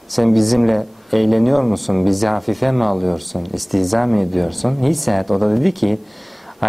Sen bizimle eğleniyor musun? Bizi hafife mi alıyorsun? İstihza mı ediyorsun? He said, o da dedi ki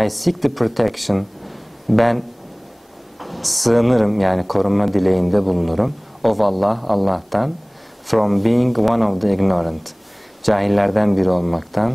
I seek the protection. Ben sığınırım yani korunma dileğinde bulunurum. Of Allah, Allah'tan. From being one of the ignorant. Cahillerden biri olmaktan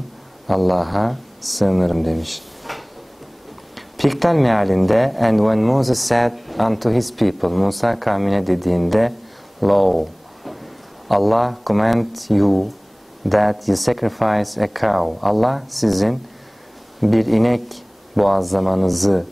Allah'a sığınırım demiş. Piktal mealinde and when Moses said unto his people Musa kavmine dediğinde Lo Allah command you that you sacrifice a cow. Allah sizin bir inek boğazlamanızı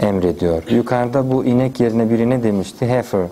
emrediyor. Yukarıda bu inek yerine biri ne demişti? Heifer,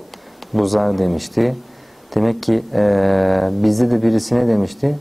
buzağı demişti. Demek ki eee, bizde de birisi ne demişti?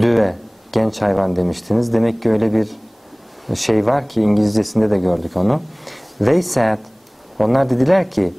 Düve, genç hayvan demiştiniz. Demek ki öyle bir şey var ki İngilizcesinde de gördük onu. They said, onlar dediler ki,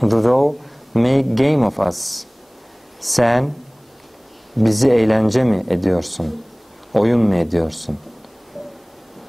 thou make game of us. Sen bizi eğlence mi ediyorsun? Oyun mu ediyorsun?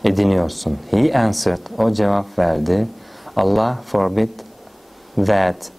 Ediniyorsun. He answered, o cevap verdi. Allah forbid that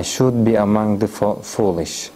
I should be among the fo- foolish.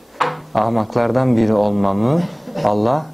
Ahmaklardan biri olmamı Allah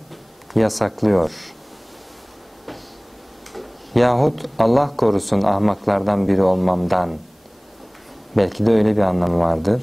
yasaklıyor. Yahut Allah korusun ahmaklardan biri olmamdan. Belki de öyle bir anlamı vardır.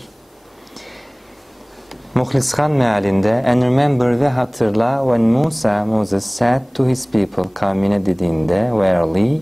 Muhlis Khan mealinde and remember ve hatırla when Musa Moses said to his people kavmine dediğinde verily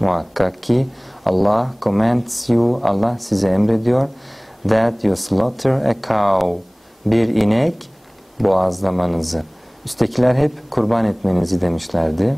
muhakkak ki Allah commands you Allah size emrediyor that you slaughter a cow bir inek boğazlamanızı. Üsttekiler hep kurban etmenizi demişlerdi.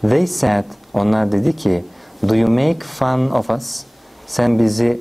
They said onlar dedi ki do you make fun of us? Sen bizi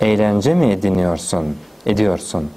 eğlence mi ediniyorsun? Ediyorsun.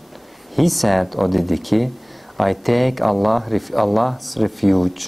He said, o dedi ki, I take Allah, Allah's refuge.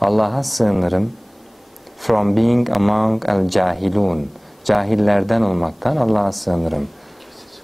Allah'a sığınırım. From being among el cahilun. Cahillerden olmaktan Allah'a sığınırım.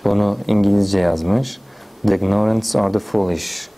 Bunu İngilizce yazmış. The ignorance or the foolish.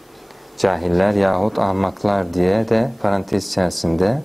Cahiller yahut ahmaklar diye de parantez içerisinde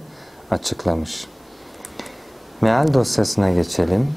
açıklamış. Meal dosyasına geçelim.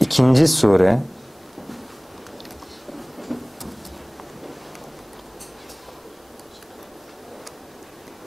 İkinci sure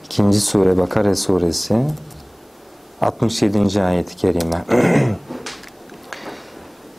İkinci sure Bakara suresi 67. ayet-i kerime.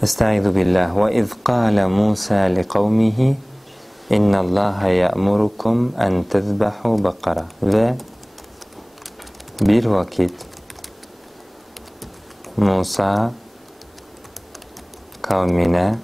Estaizu billah. Ve iz qala Musa li kavmihi inna Allaha ya'murukum en tezbahu bakara ve bir vakit Musa kavmine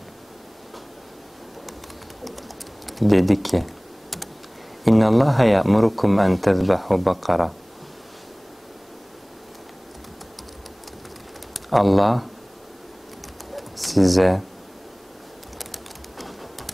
dedi ki İnna Allaha ya'murukum en tezbahu bakara Allah size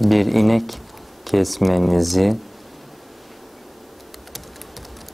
bir inek kesmenizi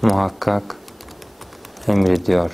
muhakkak emrediyor.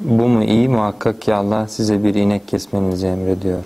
Bu mu iyi? Muhakkak ki Allah size bir inek kesmenizi emrediyor.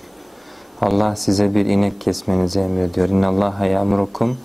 Allah size bir inek kesmenizi emrediyor. İnna Allah ya'murukum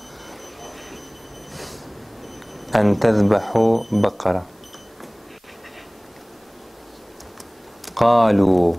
en tezbahu bakara. Kalu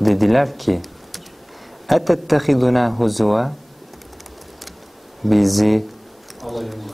dediler ki etettehiduna huzua bizi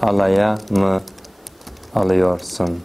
alaya mı alıyorsun?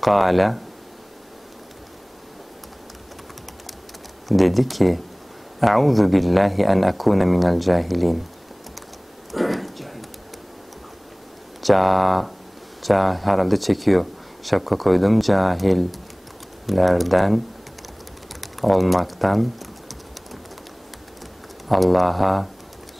Kale dedi ki Euzu billahi en akune minel cahilin. Ca, ca herhalde çekiyor. Şapka koydum. Cahillerden olmaktan Allah'a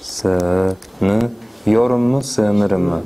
sığınıyorum mu, sığınırım mı?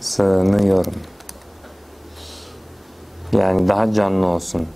Sığınıyorum. Yani daha canlı olsun.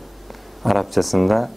Arapçasında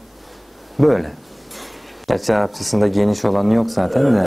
böyle. Gerçi Arapçasında geniş olanı yok zaten de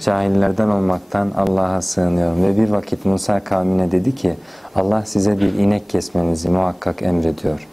cahillerden olmaktan Allah'a sığınıyorum. Ve bir vakit Musa kavmine dedi ki Allah size bir inek kesmenizi muhakkak emrediyor.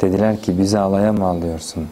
Dediler ki bizi alaya mı alıyorsun?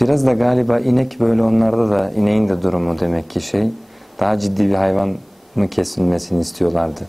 Biraz da galiba inek böyle onlarda da ineğin de durumu demek ki şey. Daha ciddi bir hayvan mı kesilmesini istiyorlardı.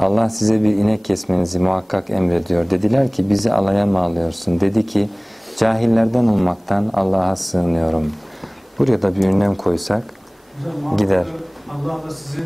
Allah size bir inek kesmenizi muhakkak emrediyor. Dediler ki bizi alaya mı alıyorsun? Dedi ki cahillerden olmaktan Allah'a sığınıyorum. Buraya da bir ünlem koysak Hocam, Gider. Allah da sizi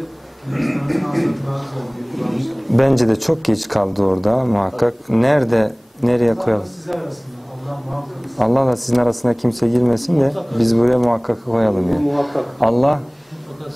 Bence de çok geç kaldı orada muhakkak. Nerede, nereye koyalım? Allah'la sizin arasında kimse girmesin de biz buraya muhakkak koyalım yani. Allah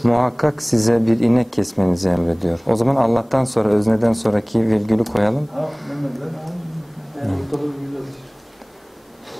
muhakkak size bir inek kesmenizi emrediyor. O zaman Allah'tan sonra, özneden sonraki virgülü koyalım.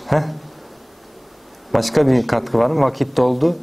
Heh. Başka bir katkı var mı? Vakit doldu.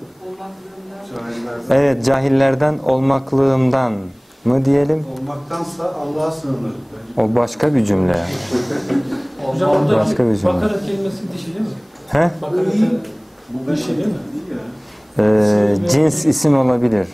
Evet, cahillerden olmaklığımdan mı diyelim? Olmaktansa Allah'a sığınır. O başka bir cümle. yani. Hocam burada Başka bir cümle. Bakara kelimesi dişi değil mi? He? Bakara bu dişi değil mi? Ee, cins isim olabilir.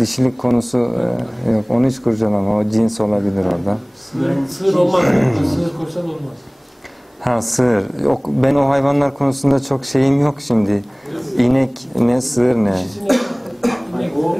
Dişilik konusu e, yok. Onu hiç kurcalama. O cins olabilir orada. Sığır, sığır olmaz. Sığır koysan olmaz. Ha sığır. Yok, ben o hayvanlar konusunda çok şeyim yok şimdi. İnek ne, sığır ne? İnek. O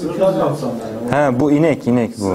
sığırdan kapsamlı. Ha bu inek, inek bu.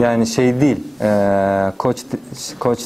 Yani şey değil. E, koç koç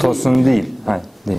tosun değil. Hayır, değil.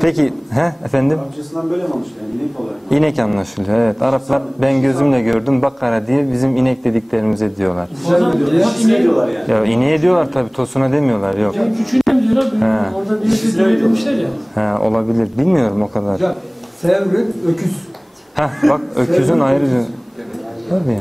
Peki, he efendim? Arapçasından böyle mi anlaşılıyor? Yani inek olarak. İnek anlaşılıyor. Evet. Araplar ben gözümle gördüm. Bakara diye bizim inek dediklerimize diyorlar. O zaman diyorlar yani? Ya ineğe diyorlar tabii. Tosuna demiyorlar. Yok. He. Orada birisi dövüyor demişler ya. Ha, olabilir. Bilmiyorum o kadar. Hocam öküz. Heh, bak öküzün ayrı bir... Tabii ya.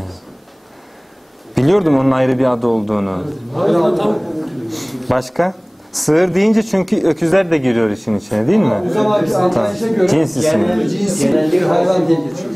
Biliyordum onun ayrı bir adı olduğunu. Tam Başka? Sığır deyince çünkü öküzler de giriyor işin içine değil mi? O anlayışa göre Cins ismi. cinsi bir hayvan diye geçiyor.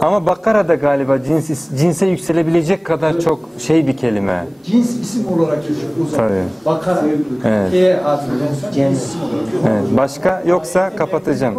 Ama Bakara da galiba cins, cinse yükselebilecek kadar çok şey bir kelime. Cins isim olarak geçiyor o zaman. Tabii. Bakara. Evet. K harfiyle cins isim olarak. evet. Başka yoksa kapatacağım.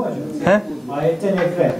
He? Ayette nekre.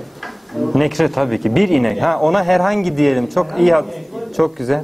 Nekre tabii ki. Bir inek. Ha ona herhangi diyelim. Çok iyi. Çok güzel.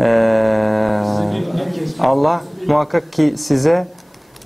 Ee, Allah muhakkak ki size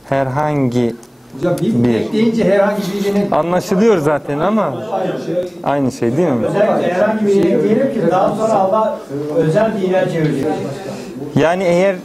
herhangi Hocam bir Bir. deyince herhangi bir inek anlaşılıyor zaten ama aynı şey değil mi? Özellikle herhangi bir inek diyelim ki daha sonra Allah özel bir ineğe çevirecek. Yani eğer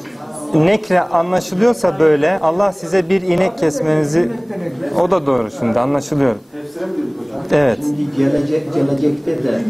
nekre anlaşılıyorsa böyle Allah size bir inek kesmenizi o da doğru şimdi anlaşılıyor. Hocam? Evet. Şimdi gelecek, gelecekte de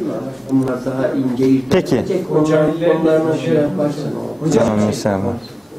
bunlar daha ince Peki. irdelecek. Onlar, onlarla şey yaparsın. Hocam, Tamam inşallah.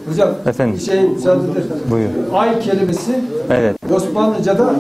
Hocam Efendim? bir şey müsaade ederseniz. Buyur. Ay kelimesi Evet. Osmanlıca'da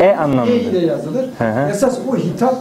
E E anlamında. ile yazılır. Hı hı. Esas o hitap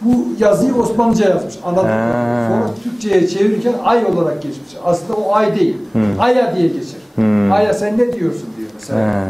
bu yazıyı Osmanlıca yazmış. Ha. Sonra Türkçe'ye çevirirken ay olarak geçmiş. Aslında o ay değil. Aya diye geçer. Hmm. Aya sen ne diyorsun diyor mesela. He.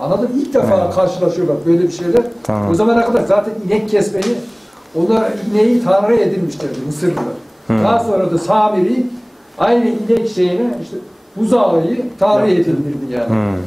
Anladın mı? İlk defa karşılaşıyorlar böyle bir şeyler. Tamam. O zamana kadar zaten inek kesmeyi onlar ineği tanrı edinmişlerdi Mısırlılar. Daha sonra da Samiri aynı inek şeyine işte buzağıyı tanrı edindirdi yani. Hmm.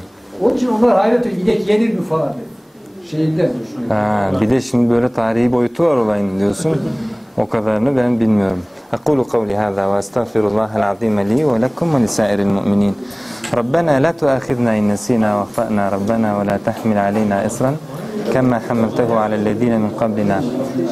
Onun için onlar hayret ediyor. İnek yenir mi falan dedi. Şeyinden düşünüyor. Ha, bir de şimdi böyle tarihi boyutu var olayın diyorsun. O kadarını ben bilmiyorum. أقول قولي هذا وأستغفر الله العظيم لي ولكم ولسائر المؤمنين ربنا لا تؤاخذنا إن نسينا واخطأنا ربنا ولا تحمل علينا إصرا كما حملته على الذين من قبلنا.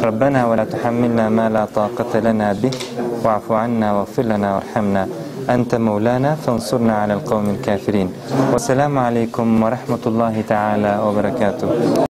ربنا ولا تحملنا ما لا طاقة لنا به. واعف عنا واغفر لنا وارحمنا. أنت مولانا فانصرنا على القوم الكافرين. والسلام عليكم ورحمة الله تعالى وبركاته.